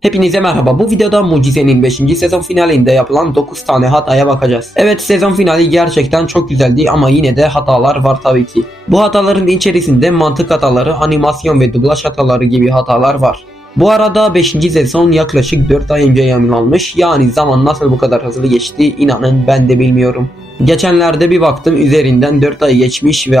Hepinize merhaba. Bu videoda Mucize'nin 5. sezon finalinde yapılan 9 tane hataya bakacağız. Evet sezon finali gerçekten çok güzeldi ama yine de hatalar var tabii ki. Bu hataların içerisinde mantık hataları, animasyon ve dublaj hataları gibi hatalar var. Bu arada 5. sezon yaklaşık 4 ay önce yayınlanmış. Yani zaman nasıl bu kadar hızlı geçti inanın ben de bilmiyorum. Geçenlerde bir baktım üzerinden 4 ay geçmiş ve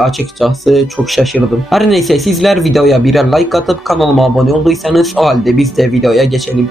açıkçası çok şaşırdım. Her neyse sizler videoya birer like atıp kanalıma abone olduysanız o halde biz de videoya geçelim.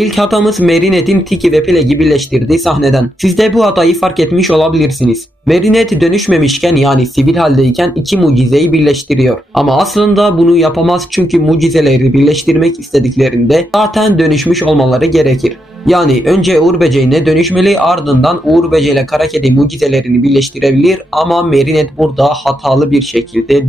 İlk hatamız Marinette'in Tiki ve Pelegi birleştirdiği sahneden. Siz de bu hatayı fark etmiş olabilirsiniz. Marinette dönüşmemişken yani sivil haldeyken iki mucizeyi birleştiriyor. Ama aslında bunu yapamaz çünkü mucizeleri birleştirmek istediklerinde zaten dönüşmüş olmaları gerekir. Yani önce Uğur Böceğine dönüşmeli ardından Uğur Böceği ile Kara Kedi mucizelerini birleştirebilir ama Marinette burada hatalı bir şekilde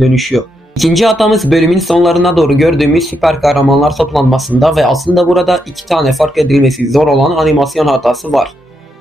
dönüşüyor. İkinci hatamız bölümün sonlarına doğru gördüğümüz süper kahramanlar toplanmasında ve aslında burada iki tane fark edilmesi zor olan animasyon hatası var.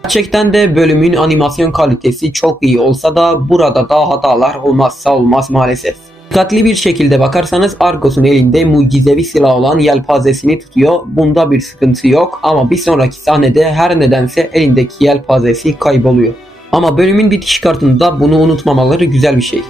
Gerçekten de bölümün animasyon kalitesi çok iyi olsa da burada da hatalar olmazsa olmaz maalesef. Dikkatli bir şekilde bakarsanız Argos'un elinde mucizevi silah olan yelpazesini tutuyor. Bunda bir sıkıntı yok ama bir sonraki sahnede her nedense elindeki yelpazesi kayboluyor. Ama bölümün bitiş kartında bunu unutmamaları güzel bir şey.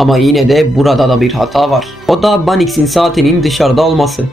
Ama yine de burada da bir hata var. O da Banix'in saatinin dışarıda olması.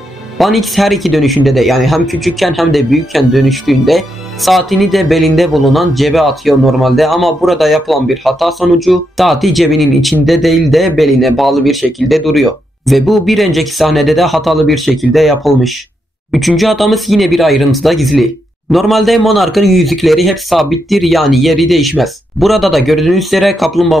Banix her iki dönüşünde de yani hem küçükken hem de büyükken dönüştüğünde saatini de belinde bulunan cebe atıyor normalde ama burada yapılan bir hata sonucu saati cebinin içinde değil de beline bağlı bir şekilde duruyor. Ve bu bir önceki sahnede de hatalı bir şekilde yapılmış. Üçüncü hatamız yine bir ayrıntıda gizli. Normalde Monark'ın yüzükleri hep sabittir yani yeri değişmez. Burada da gördüğünüz üzere kaplumbağa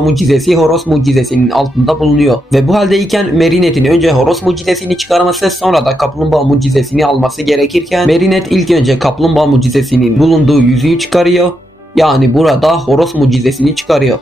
mucizesi Horos mucizesinin altında bulunuyor. Ve bu haldeyken Marinette'in önce Horos mucizesini çıkarması sonra da kaplumbağa mucizesini alması gerekirken Marinette ilk önce kaplumbağa mucizesinin bulunduğu yüzüğü çıkarıyor. Yani burada Horos mucizesini çıkarıyor.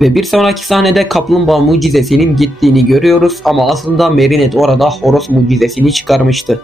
Ve bir sonraki sahnede kaplumbağa mucizesinin gittiğini görüyoruz ama aslında Marinette orada Horos mucizesini çıkarmıştı.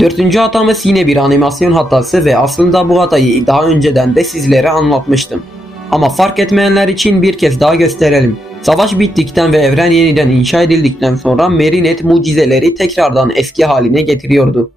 Dördüncü hatamız yine bir animasyon hatası ve aslında bu hatayı daha önceden de sizlere anlatmıştım. Ama fark etmeyenler için bir kez daha gösterelim. Savaş bittikten ve evren yeniden inşa edildikten sonra Marinette mucizeleri tekrardan eski haline getiriyordu.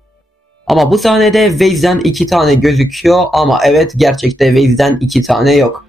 Ama bu sahnede Waze'den iki tane gözüküyor ama evet gerçekte Waze'den iki tane yok.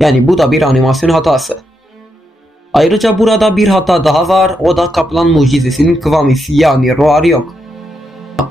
Yani bu da bir animasyon hatası. Ayrıca burada bir hata daha var o da kaplan mucizesinin kıvamisi yani roar yok.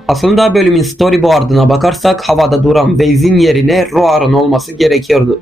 Aslında bölümün storyboard'ına bakarsak havada duran Waze'in yerine Roar'ın olması gerekiyordu.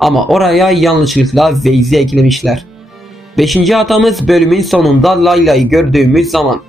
Ama oraya yanlışlıkla Waze'i eklemişler. Beşinci hatamız bölümün sonunda Layla'yı gördüğümüz zaman.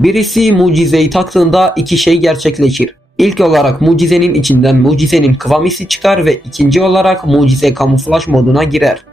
Birisi mucizeyi taktığında iki şey gerçekleşir. İlk olarak mucizenin içinden mucizenin kıvamisi çıkar ve ikinci olarak mucize kamuflaj moduna girer.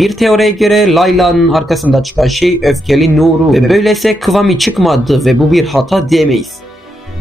Bir teoriye göre Layla'nın arkasında çıkan şey öfkeli nuru ve böylese kıvamı çıkmadı ve bu bir hata diyemeyiz.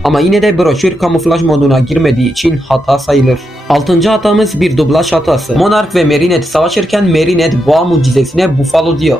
Ama yine de broşür kamuflaj moduna girmediği için hata sayılır. Altıncı hatamız bir dublaj hatası. Monark ve Marinette savaşırken Marinette boğa mucizesine Buffalo diyor.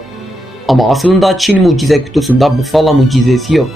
Ama aslında Çin mucize kutusunda Buffalo mucizesi yok.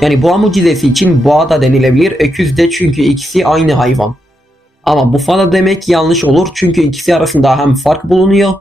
Yani boğa mucizesi için boğa da denilebilir, öküz de çünkü ikisi aynı hayvan. Ama Buffalo demek yanlış olur çünkü ikisi arasında hem fark bulunuyor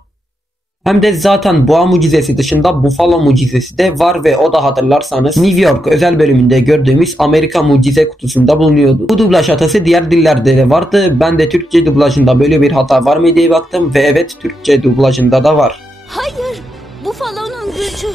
hem de zaten boğa mucizesi dışında Buffalo mucizesi de var ve o da hatırlarsanız New York özel bölümünde gördüğümüz Amerika mucize kutusunda bulunuyordu. Bu dublaj hatası diğer dillerde de vardı. Ben de Türkçe dublajında böyle bir hata var mı diye baktım ve evet Türkçe dublajında da var. Hayır, Buffalo'nun gücü.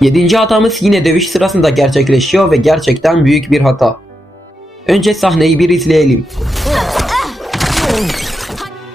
Yedinci hatamız yine dövüş sırasında gerçekleşiyor ve gerçekten büyük bir hata. Önce sahneyi bir izleyelim.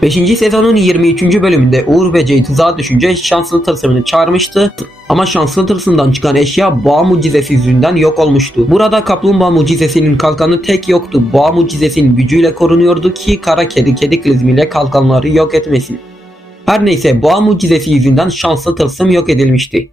5. sezonun 23. bölümünde Uğur Böceği tuzağa düşünce şanslı tılsımını çağırmıştı ama şanslı tılsımdan çıkan eşya boğa mucizesi yüzünden yok olmuştu. Burada kaplumbağa mucizesinin kalkanı tek yoktu. Boğa mucizesinin gücüyle korunuyordu ki kara kedi kedi klizmiyle kalkanları yok etmesin. Her neyse boğa mucizesi yüzünden şanslı tılsım yok edilmişti.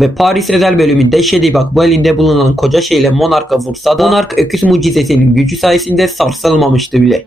Ve Paris özel bölümünde Shadybug bu elinde bulunan koca şeyle Monark'a vursa da Monark öküz mucizesinin gücü sayesinde sarsılmamıştı bile.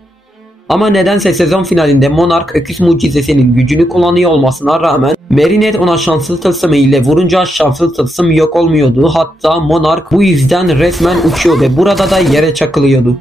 Ama nedense sezon finalinde Monark öküz mucizesinin gücünü kullanıyor olmasına rağmen Marinette ona şanslı tılsımı ile vurunca şanslı tılsım yok olmuyordu. Hatta Monark bu yüzden resmen uçuyor ve burada da yere çakılıyordu.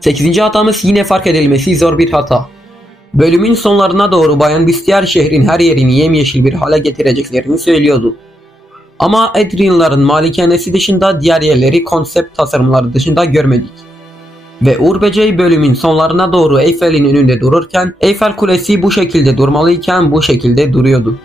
8. hatamız yine fark edilmesi zor bir hata. Bölümün sonlarına doğru Bayan Bistiyer şehrin her yerini yemyeşil bir hale getireceklerini söylüyordu. Ama Adrian'ların malikanesi dışında diğer yerleri konsept tasarımları dışında görmedik. Ve Uğur Böceği bölümün sonlarına doğru Eyfel'in önünde dururken Eyfel Kulesi bu şekilde durmalıyken bu şekilde duruyordu.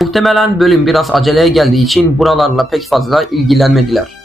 Muhtemelen bölüm biraz aceleye geldiği için buralarla pek fazla ilgilenmediler.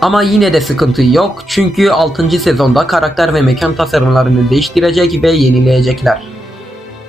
Ama yine de sıkıntı yok çünkü 6. sezonda karakter ve mekan tasarımlarını değiştirecek ve yenileyecekler.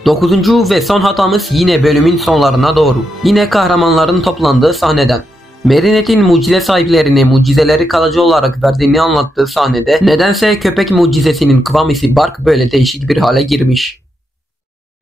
9. ve son hatamız yine bölümün sonlarına doğru. Yine kahramanların toplandığı sahneden. Marinette'in mucize sahiplerine mucizeleri kalıcı olarak verdiğini anlattığı sahnede nedense köpek mucizesinin kıvamisi Bark böyle değişik bir hale girmiş.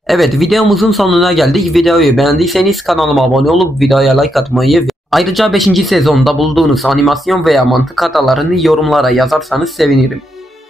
Evet videomuzun sonuna geldik. Videoyu beğendiyseniz kanalıma abone olup videoya like atmayı ve ayrıca 5. sezonda bulduğunuz animasyon veya mantık hatalarını yorumlara yazarsanız sevinirim.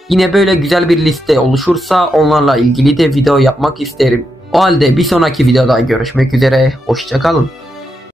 Yine böyle güzel bir liste oluşursa onlarla ilgili de video yapmak isterim. O halde bir sonraki videoda görüşmek üzere. Hoşçakalın.